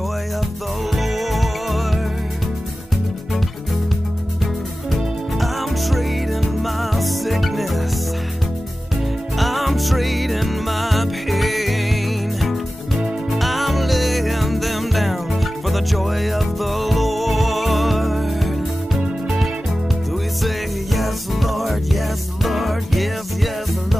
joy of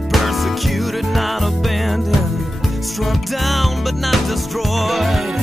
crushed, persecuted, not abandoned, struck down but not destroyed.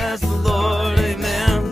yes, Lord, amen.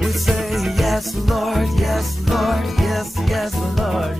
We say, yes, Lord, yes, Lord, yes, yes, Lord.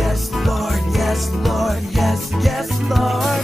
Yes, Lord, yes, Lord, yes, yes, Lord.